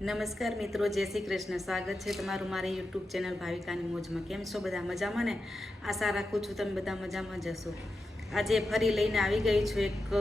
નમસ્કાર મિત્રો, જય શ્રી કૃષ્ણ. સ્વાગત છે તમારું મારી યુટ્યુબ ચેનલ ભાવિકાની મોજમાં. કેમ છો બધા મજામાં ને? આશા રાખું છું તમે બધા મજામાં જશો આજે ફરી લઈને આવી ગઈ છું એક,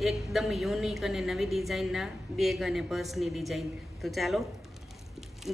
એકદમ યુનિક અને નવી ડિઝાઇનના બેગ અને પર્સની ડિઝાઇન. તો ચાલો,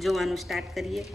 જોવાનું સ્ટાર્ટ કરીએ.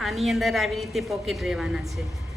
આની અંદર આવી રીતે પોકેટ રહેવાના છે.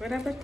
બરાબર?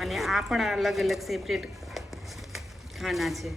અને આ પણ અલગ અલગ સેપરેટ ખાના છે.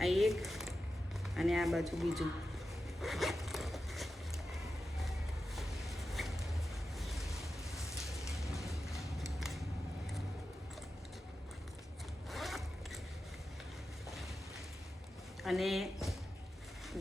આ એક અને આ બાજુ બીજું. અને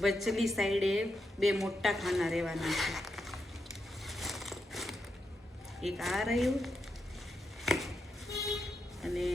વચલી સાઈડે બે મોટા ખાના રહેવાના છે. એક આ રહ્યું અને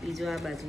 બીજો આ બાજુ.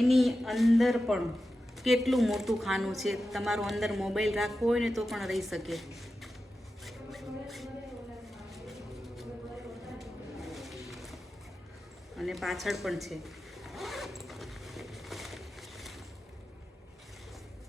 એની અંદર પણ કેટલું મોટું ખાનું છે. તમારો અંદર મોબાઈલ રાખવો હોય ને તો પણ રહી શકે. અને પાછળ પણ છે.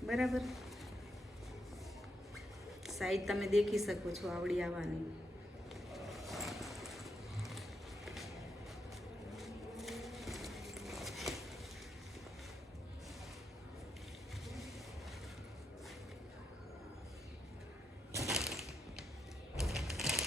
બરાબર? સાઈડ તમે દેખી શકો છો આવડી આવવાની.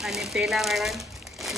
અને પહેલાંવાળા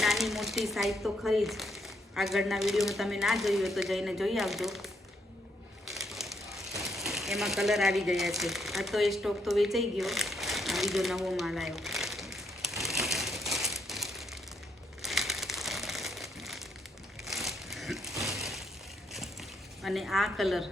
નાની મોટી સાઈઝ તો ખરી જ. આગળના વિડીયોમાં તમે ના જોયું હોય તો જઈને જોઈ આવજો. એમાં કલર આવી ગયા છે. આ તો એ સ્ટોક તો વેચાઈ ગયો. આ બીજો નવો માલ આવ્યો અને આ કલર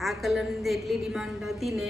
આ કલરની એટલી ડિમાન્ડ હતી ને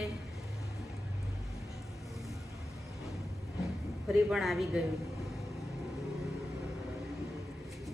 ફરી પણ આવી ગયું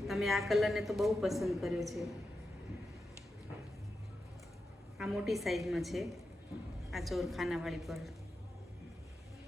તમે આ કલરને તો બહુ પસંદ કર્યો છે આ મોટી સાઈઝમાં છે આ ચોરખાનાવાળી પર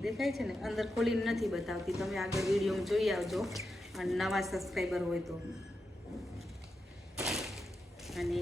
દેખાય છે ને? અંદર ખોલીને નથી બતાવતી. તમે આગળ વિડીયોમાં જોઈ આવજો. અને નવા સબસ્ક્રાઈબર હોય તો. અને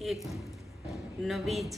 એક નવી જ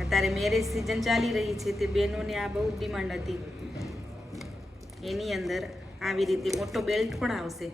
અત્યારે મેરેજ સિઝન ચાલી રહી છે. તે બહેનોને આ બહુ ડિમાન્ડ હતી. એની અંદર આવી રીતે મોટો બેલ્ટ પણ આવશે.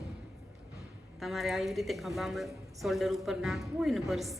તમારે આવી રીતે ખભામાં શોલ્ડર ઉપર નાખવું હોય ને પર્સ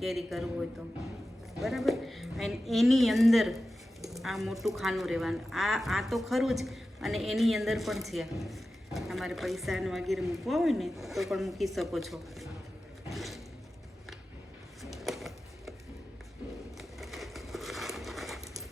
કેરી કરવું હોય તો. બરાબર? અને એની અંદર આ મોટું ખાનું રહેવાનું. આ આ તો ખરું જ, અને એની અંદર પણ છે. તમારે પૈસા ને વગેરે મૂકવા હોય ને, તો પણ મૂકી શકો છો.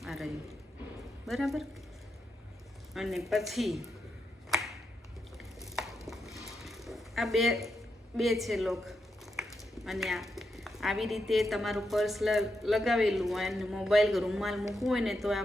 આ રહ્યું. બરાબર? અને પછી આ બે બે છે લોક. અને આ આવી રીતે તમારું પર્સ લગાવેલું હોય અને મોબાઈલ રૂમાલ મૂકવું હોય ને તો આ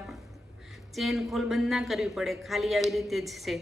ચેન ખોલ બંધ ના કરવી પડે, ખાલી આવી રીતે જ છે.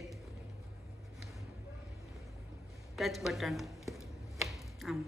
Touch button. આમ.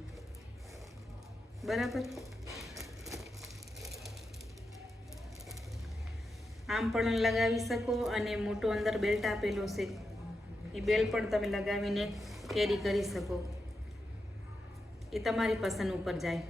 બરાબર? આમ પણ લગાવી શકો અને મોટો અંદર બેલ્ટ આપેલો છે. એ બેલ્ટ પણ તમે લગાવીને કેરી કરી શકો. એ તમારી પસંદ ઉપર જાય.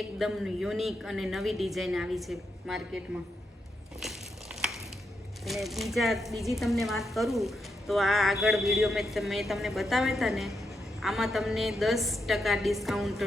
એકદમ યુનિક અને નવી ડિઝાઇન આવી છે માર્કેટમાં. અને બીજા, બીજી તમને વાત કરું તો આ આગળ વીડિયો મેં મેં તમને બતાવ્યા હતા ને, આમાં તમને દસ ટકા ડિસ્કાઉન્ટ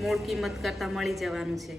મૂળ કિંમત કરતાં મળી જવાનું છે.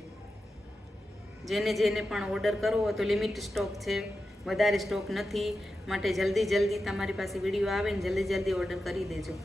જેને જેને પણ ઓર્ડર કરવો હોય તો લિમિટ સ્ટોક છે. વધારે સ્ટોક નથી માટે જલ્દી જલ્દી તમારી પાસે વીડિયો આવે ને જલ્દી જલ્દી ઓર્ડર કરી દેજો.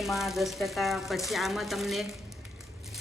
એમાં દસ ટકા પછી આમાં તમને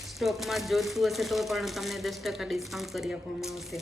સ્ટોકમાં જોઈતું હશે તો પણ તમને દસ ટકા ડિસ્કાઉન્ટ કરી આપવામાં આવશે.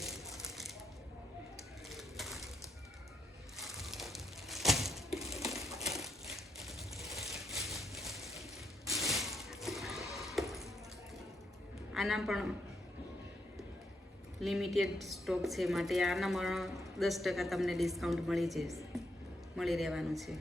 આના પણ લિમિટેડ સ્ટોક છે માટે આનામાં દસ ટકા તમને ડિસ્કાઉન્ટ મળી જશે મળી રહેવાનું છે.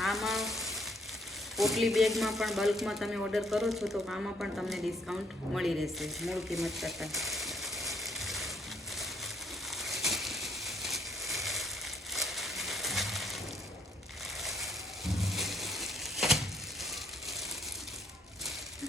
આમાં પોટલી બેગમાં પણ બલ્કમાં તમે ઓર્ડર કરો છો તો આમાં પણ તમને ડિસ્કાઉન્ટ મળી રહેશે, મૂળ કિંમત કરતાં.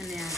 અને આ.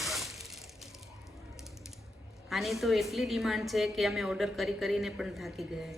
આની તો એટલી ડિમાન્ડ છે કે અમે ઓર્ડર કરી કરીને પણ થાકી ગયા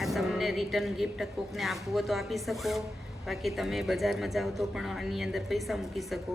આ તમને રિટર્ન ગિફ્ટ કોકને આપવું તો આપી શકો, બાકી તમે બજારમાં જાઓ તો પણ આની અંદર પૈસા મૂકી શકો.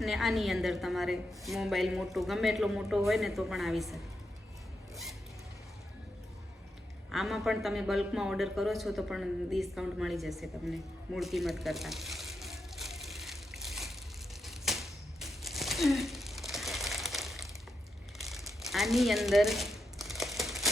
ને આની અંદર તમારે મોબાઈલ મોટો, ગમે એટલો મોટો હોય ને તો પણ આવી શકે. આમાં પણ તમે બલ્કમાં ઓર્ડર કરો છો તો પણ ડિસ્કાઉન્ટ મળી જશે તમને, મૂળ કિંમત કરતાં. આની અંદર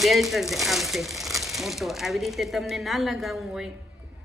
બેલ્ટ આવશે મોટો. આવી રીતે તમને ના લગાવવું હોય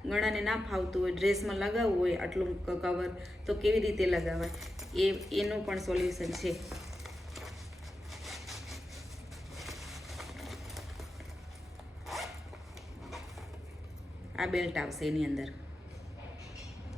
ઘણાને ના ફાવતું હોય ડ્રેસમાં લગાવવું હોય આટલું કવર તો કેવી રીતે લગાવાય? એ, એનું પણ સોલ્યુશન છે. આ બેલ્ટ આવશે એની અંદર.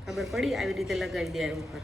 ખબર પડી? આવી રીતે લગાવી દે ઉપર.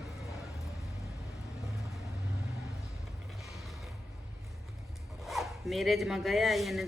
મેરેજમાં ગયા અને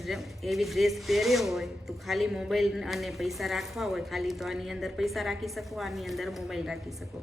એવી ડ્રેસ પહેર્યો હોય, તો ખાલી મોબાઈલ અને પૈસા રાખવા હોય, ખાલી તો આની અંદર પૈસા રાખી શકો, આની અંદર મોબાઈલ રાખી શકો.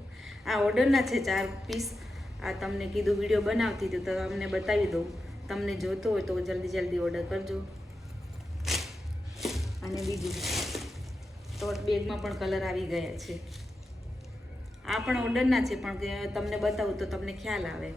આ ઓર્ડરના છે ચાર પીસ આ તમને કીધું વીડિયો બનાવતી હતી, તો તમને બતાવી દઉં. તમને જોતો હોય તો જલ્દી જલ્દી ઓર્ડર કરજો. અને બીજું ટોટ બેગમાં પણ કલર આવી ગયા છે. આ પણ ઓર્ડરના છે, પણ તમને બતાવું તો તમને ખ્યાલ આવે.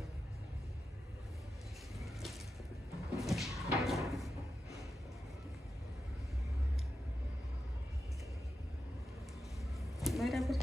બરાબર.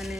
અને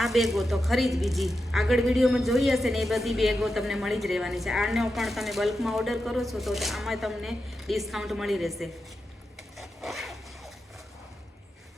આ બેગો તો ખરી જ બીજી. આગળ વિડીયોમાં જોઈ હશે ને એ બધી બેગો તમને મળી જ રહેવાની છે. આનો પણ તમે બલ્કમાં ઓર્ડર કરો છો તો આમાં તમને ડિસ્કાઉન્ટ મળી રહેશે.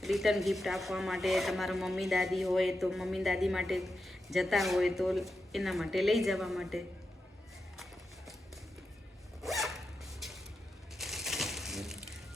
રિટર્ન ગિફ્ટ આપવા માટે, તમારા મમ્મી દાદી હોય તો મમ્મી દાદી માટે જતા હોય તો એના માટે લઈ જવા માટે.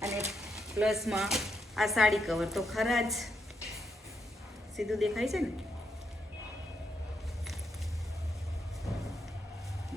અને પ્લસમાં આ સાડી કવર તો ખરા જ. સીધું દેખાય છે ને?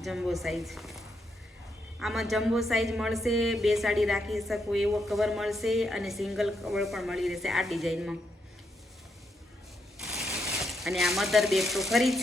જમ્બો સાઈઝ આમાં જમ્બો સાઈઝ મળશે, બે સાડી રાખી શકો એવો કવર મળશે અને સિંગલ કવર પણ મળી રહેશે આ ડિઝાઇનમાં અને આ મધર બેગ તો ખરી જ.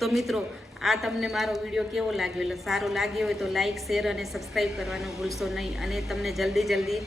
તો મિત્રો, આ તમને મારો વીડિયો કેવો લાગ્યો? એટલે સારો લાગ્યો હોય તો લાઈક શેર અને સબસ્ક્રાઈબ કરવાનું ભૂલશો નહીં. અને તમને જલ્દી જલ્દી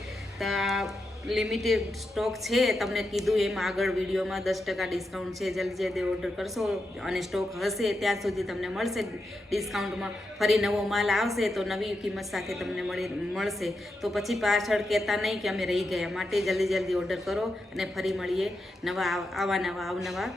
લિમિટેડ સ્ટોક છે. તમને કીધું એમ આગળ વિડીયોમાં દસ ટકા ડિસ્કાઉન્ટ છે. જલ્દી જલ્દી ઓર્ડર કરશો અને સ્ટોક હશે ત્યાં સુધી તમને મળશે. ડિસ્કાઉન્ટમાં ફરી નવો માલ આવશે તો નવી કિંમત સાથે તમને મળી, મળશે. તો પછી પાછળ કહેતા નહીં કે અમે રહી ગયા માટે જલ્દી જલ્દી ઓર્ડર કરો અને ફરી મળીએ નવા આવા નવા આવનવા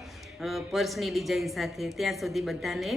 પર્સની ડિઝાઇન સાથે. ત્યાં સુધી બધાને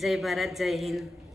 જય ભારત, જય હિન્દ.